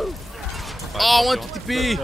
Oh, I want to TP.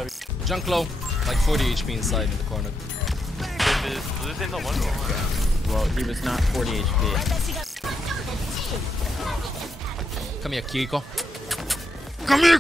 Junk low. Like 40 HP inside in the corner. This is not one. Well, he was not 40 HP. Come here, Kiriko. Come here!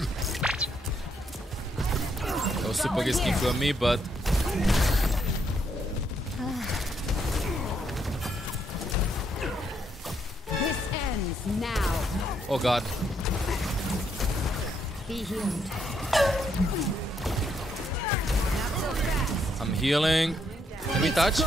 That was super risky for me, but... This ends now. Oh god. Be healed. I'm healing. Can we touch? Go.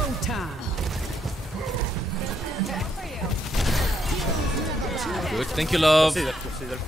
Good. Thank you, love. See that, see that.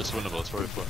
It's winnable, it's very fun.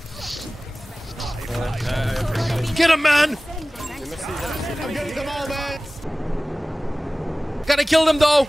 Get him, man! I'm getting them all, man! Gotta kill them, though!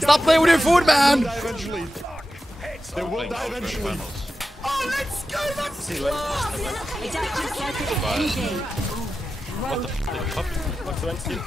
Stop playing with your food, man! Die eventually. They will Playing die Outbreak eventually. Finals. What the f*** did you copy? What's the next team?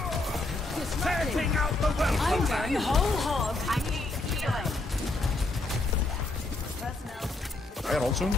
I'm going whole hog. I got ult soon.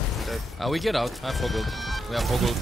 Uh, we get out. I have Foggled. We have Foggled.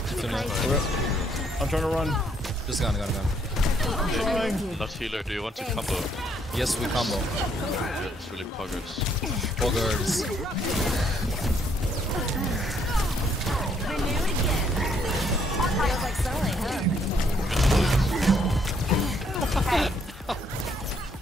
I'm trying to run. Just gone, gone, gone. Trying. Not healer, do you want to combo? Yes, we combo. It's really poggers. Foggers.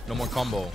No more combo.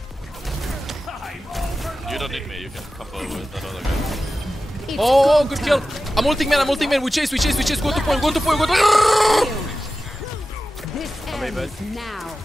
You don't need me, you can combo with that other guy. Oh, good kill. I'm ulting man, I'm ulting man. We chase, we chase, we chase. Go to point, go to point, go to This ends.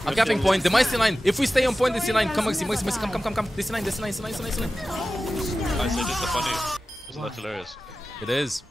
I'm capping point. The mice C9. If we stay on point, the C9. Come, Maxi, Maxi, Maxi, come, come, come, come. The C9, the C9, C9, C9, C9. I said it's the funny. Isn't that hilarious? It is.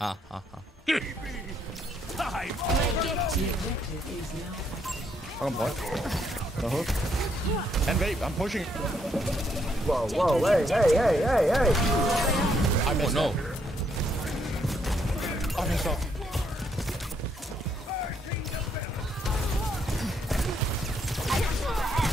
Ah, ah, ah. I'm point. No hook. And vape, I'm pushing. Whoa, whoa, hey, hey, hey, hey, hey. I Oh missed no. I missed off.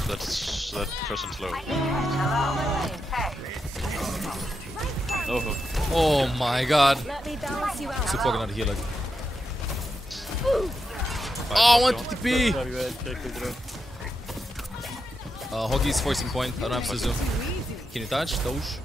That's that person's low. No hook. Oh my god. Let me balance you out. Super gonna heal it. Oh, I want to TP. Very good, check it out. Uh, Hoggy's forcing point. I don't have Suzu. Can you touch? Touch.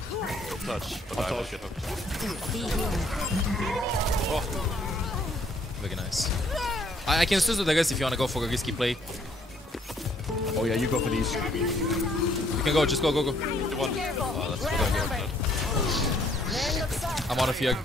Touch, but I will get hooked. Very nice. I, I can Suzu the guys if you wanna go for a risky play. Oh yeah, you go for these. You can go, just go, go, go. You want? Oh, that's what I get hooked I'm out of here.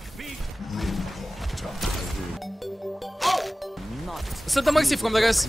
Set the maxi from the guys.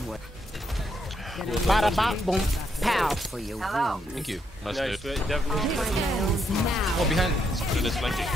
Bada bop boom pow for your wound. Thank you. Nice Nice, dude. definitely. This ends now. Oh, behind. Dude is flanking.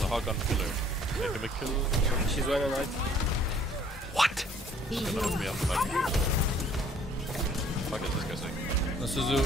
The hog on killer. Make him a kill. She's running right. Be Gonna healed. hook me up. Fuck. Fuck is this guy saying? No Suzu.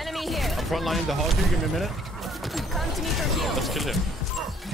Enemy here. I'm frontlining the hog here, give me a minute. Come to me for heal. Let's kill him.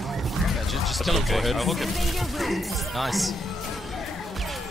Yeah, just, just That's kill him okay. forehead. I'll hook him. Moving your wounds. Nice.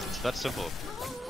It's that simple.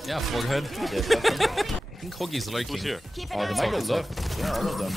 Yeah, forehead. I think Hoggy's Who's lurking. here? Oh, the eye Michael's left. Yeah, all of them.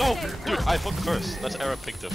Oh, dude, I hooked first. That's Arab picked him.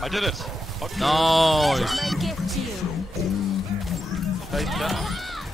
I did it. Fuck. Nice. My gift to you.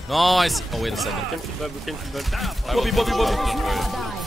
Nice. Oh, wait a second. Can feed Bobby, can feed Bobby. I will- Bobby, Bobby, Bobby. Don't worry. Die.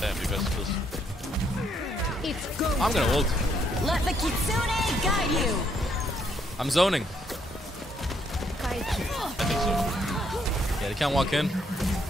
Damn, you guys just... It's go. I'm gonna ult. Let the kitsune guide you. I'm zoning. I think so. Yeah, they can't walk in.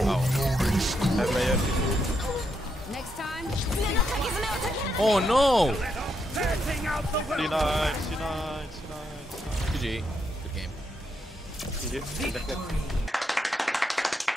Oh. have my oh, ulti. Next time. No. C9, C9, C9, C9. GG. Good game. GG.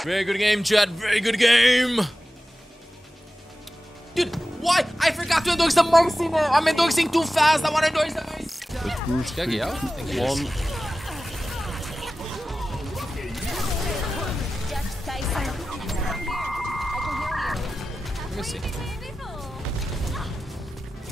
Very good game, chat. Very good game. Dude, why? I forgot to endorse the mercy now. I'm endorsing too fast. I want to endorse the mercy. Skaggy out. Thank you. One. Let me see.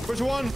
Which one?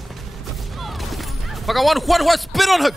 Fuck, I want one. What? Spit on her.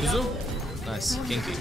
Yuzu? Nice. Kinky.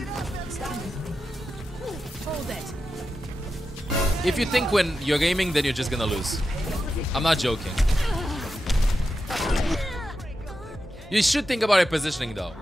Hold it. If you think when you're gaming, then you're just gonna lose. I'm not joking. You should think about your positioning though.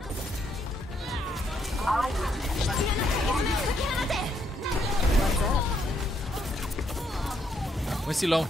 Where's he low?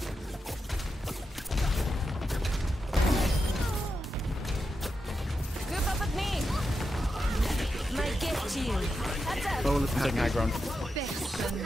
Heads up. I'm taking high ground. I'm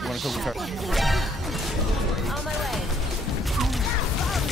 gonna cover first. On my way.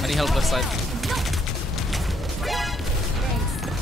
I need help left side.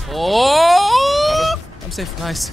Oh! I'm safe. Nice.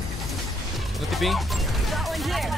Look at me. Got one here.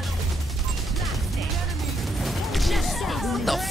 What the f?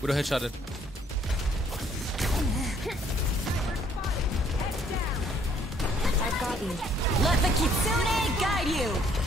Widow headshotted. I've got. Let the kitsune guide you.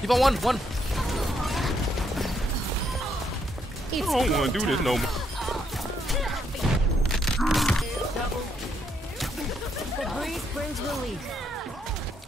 Keep on one, one. It's I don't want to do this no more. the breeze brings relief.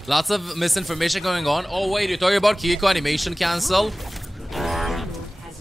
Lots of misinformation going on. Oh wait, you're talking about Kiriko animation cancel? Oh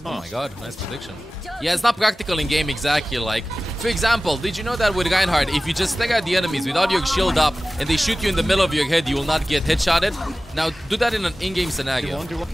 my god, nice prediction. Yeah, it's not practical in game exactly. Like, for example, did you know that with Reinhardt, if you just take out the enemies without your shield up and they shoot you in the middle of your head, you will not get headshotted? Now, do that in an in-game scenario. The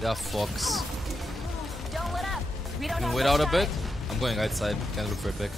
Yeah, fox. Don't let up. We don't Can wait out a bit? I'm going outside. Can't look for a pick.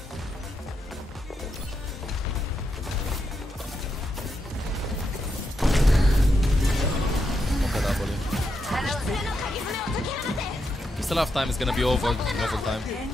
We still have time. It's gonna be over. in Over time. Running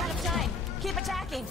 out of time. Keep attacking.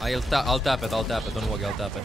I'll, ta I'll tap it. I'll tap it. Don't worry. I'll tap it.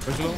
Push low.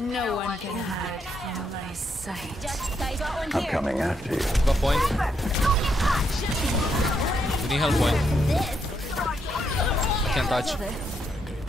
No one can hide from my sight. Just got one here. Coming after you. Got point. We need help point. Can't touch.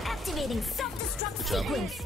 Activating self-destruct job. sequence.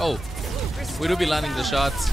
Oh, we do be landing the shots.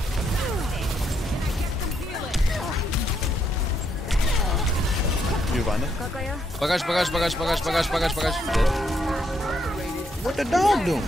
You find it? Bagage, bagage, bagage, bagage, bagage, bagage, bagage. What the dog doing?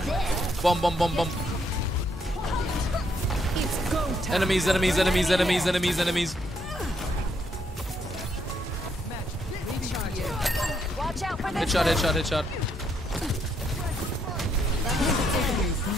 Bomb, bomb, bomb, bomb. Enemies, enemies, enemies, enemies, enemies, enemies. Watch out for the Headshot, headshot, headshot.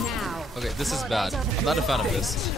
now. Okay, this is bad. I'm not a fan of this.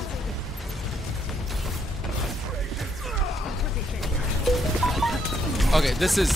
Okay, this is.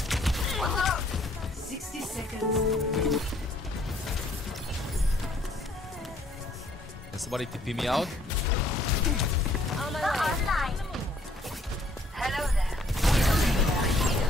60 seconds. Can somebody TP me out? On my.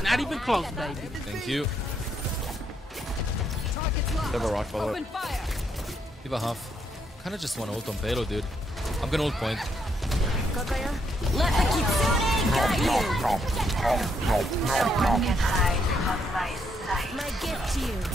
Not even close, baby. Thank you. They have a rock, by the way. Give a half. Kinda just want to ult on dude. I'm gonna ult point.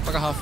Fuck a half.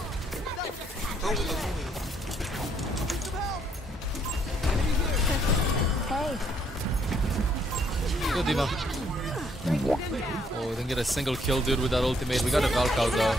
Hey. Good, Diva. Oh, we didn't get a single kill, dude, with that ultimate. We got a Valk though.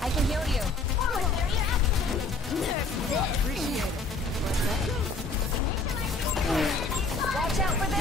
I can heal you.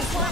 For.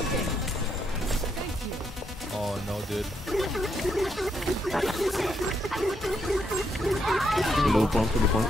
Oh, no, dude. Low point, to the point.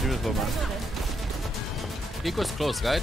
He was low, man. Kiko's close, guys.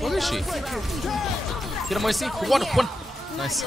Where is she? Get him, Moisey. One, one. Nice.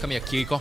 Come here, Kiko.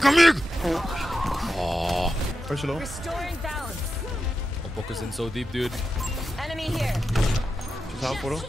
Come here! Oh, Push low. Restoring balance. Oh, Opoko's in so deep, dude. Enemy here. She's half photo.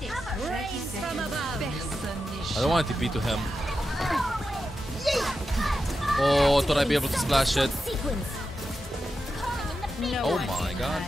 Raise from above. I don't want to TP to him. Oh, thought I'd be able to splash it. Oh my god.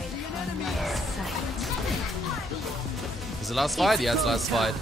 Is it last fight? Yeah, it's last fight.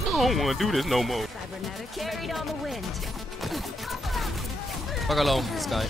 I don't want to do this no more. Cybernetic carried on the wind. Fuck alone, this guy.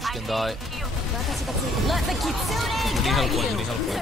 Just can die. You need help point, you need help point.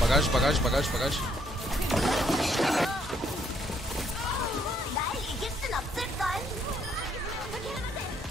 Bagage, bagage, bagage, bagage.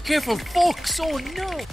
Careful, Fox! Oh no!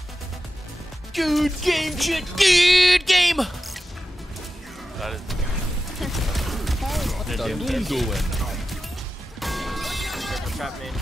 Good game, shit! Good game! That is. What the moon doing? Trap main.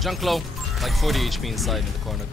Junk low. Like 40 HP inside in the corner.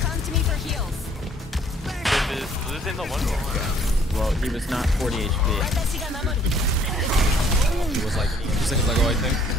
Come to me for heals. This is this ain't the one. Well, he was not 40 HP. Watashi ga mamoru. He was like two seconds ago, I think.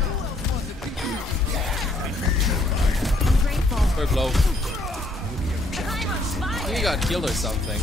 Grateful. Very low. I'm on I fire. think he got killed or something.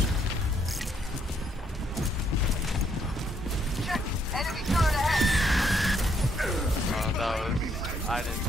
Uh, that was. I didn't.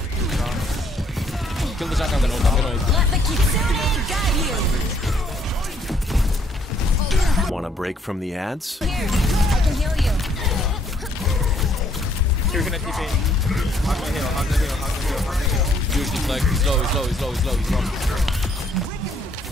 Kill the junk, I'm gonna ult, I'm gonna. Let the kitsune guide you. Want a break from the ads? Here, I can heal you. You're gonna TP. Hog no heal, hog no heal, hog no heal, hog no heal. Huge deflect. He's low, he's low, he's low, he's low, he's low.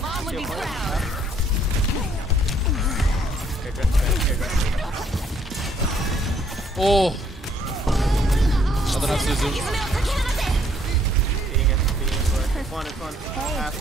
Mom would be proud. Okay, good, good, good, good. Oh! Nothing else to do. Beating it, beating it for it. It's one, it's one. Half.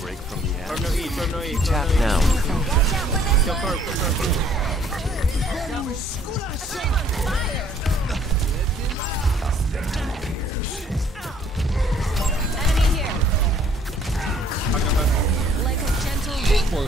Break from the Torb ads? no E, Torb no E. Torb Tap no E. now. Kill Torb, kill Torb.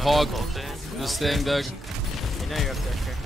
Hog. Just staying there. You know you're up there, okay.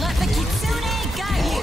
Let the kitsune guide you.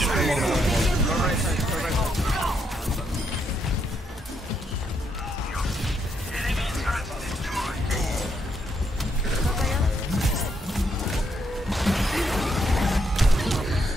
Torb right side, Torb right side.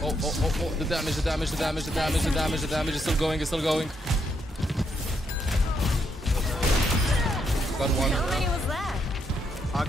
Oh, oh, oh, oh, the damage, the damage, the damage, the damage, the damage, the damage is still going, it's still going.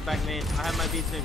Hog back main. I have my beat soon.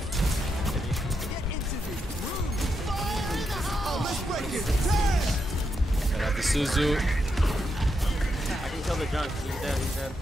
I got the Suzu. I can kill the junk. He's dead, he's dead.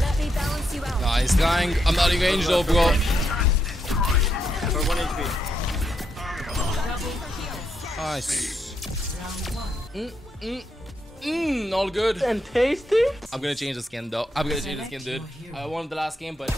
Let me balance you out. Nice dying. I'm not in range though, bro. For 1 HP. Nice. Mm, mm, mm, all good. And tasty? I'm gonna change the skin though. I'm gonna change the skin, dude. I won the last game, but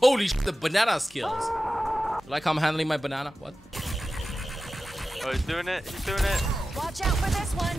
Holy sh the banana skills. Like how I'm handling my banana. What? Oh, he's doing it. He's doing it. Watch out for this one.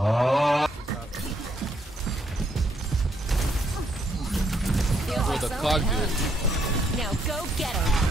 Oh, oh, the cog, dude. Now go get him.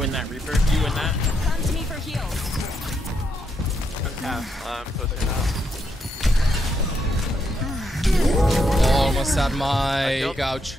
Win that, Reaper. You win that. Come to me for heals. Half. I'm pushing out. Oh, almost had my killed- couch.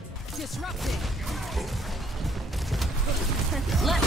Let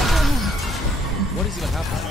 What is even happening?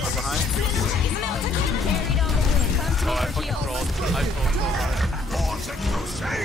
carried on the wind. Come to Oh, I me fucking heals. I trolled so hard.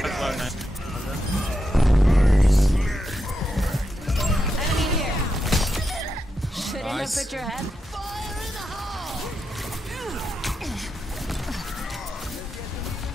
That's low, nice. Nice. put your head.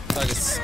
Targets.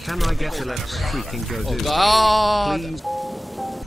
Can I get a let's freaking go Oh do? god! Please.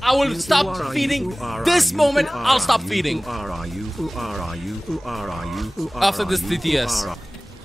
I will Who stop are you? feeding. Who are This you? moment, Who I'll stop feeding. Who are you? Who are you? Who are you? Who are After this you? DTS. are-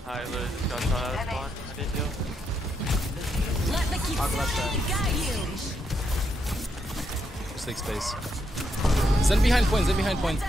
I just got shot out of spawn. I need heal. Let the kitsune guide you. Just take space. Send behind points, send behind points.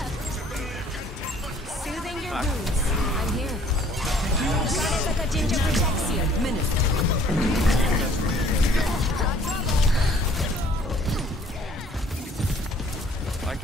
Soothing your wounds. I'm here. Karataka Ginger protects you. Minute.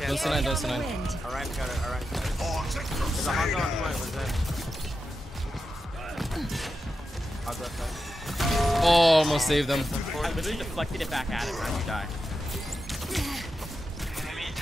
Don't see nine, don't see nine. Got it, Orion got it. There's a Hanzo on point, what's that? Hanzo side. Oh, almost saved them. I literally deflected it back at him and you die.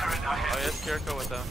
Oh, yes, Kiriko with them.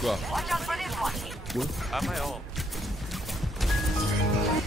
Go. I have my ult.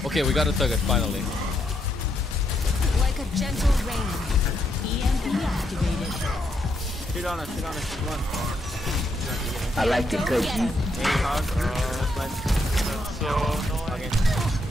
Okay, we got a target finally. Like a gentle rain. EMP activated. Shoot on us, shoot on us, shoot one. I like the Go cookie. get him. Hey, hog. Oh, let's So annoying. Okay.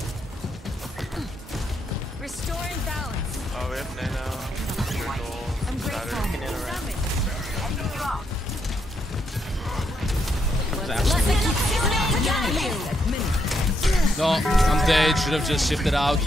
No, I'm dead. Should have just shifted out.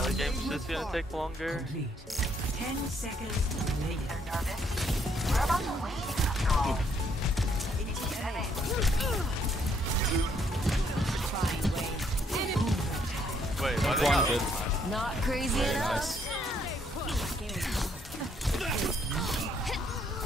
The game's just gonna take longer. Wait, why they One not? Not crazy enough.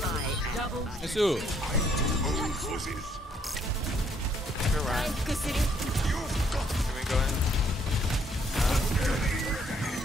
Nice. Ooh. You're right. Can we go in?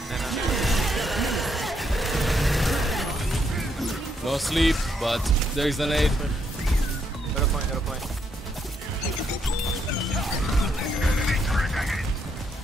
Nano. No sleep, but there is an aid. Got a point, got a point.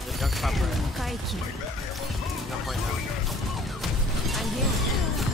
The junk popper. No point now. I'm here.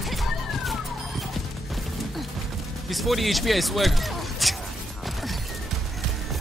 He's 40 HP, I swear.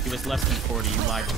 He was less than 40, you lied to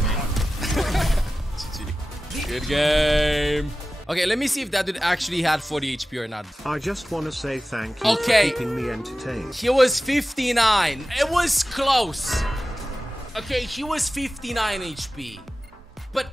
me. Good game. Okay, let me see if that dude actually had 40 HP or not. I just want to say thank you Okay. for keeping me entertained. He was 59. It was close. Okay, he was 59 HP. But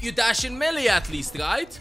you dash in melee at least, right?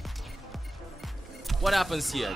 What happens here?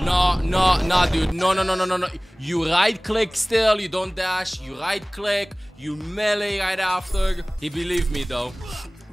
No, no, no, dude. No, no, no, no, no, no. You right click still. You don't dash. You right click. You melee right after. He believed me though.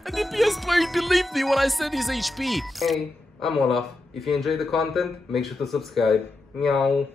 And the PS player believed me when I said his HP. Hey, I'm Olaf. If you enjoy the content, make sure to subscribe. Meow.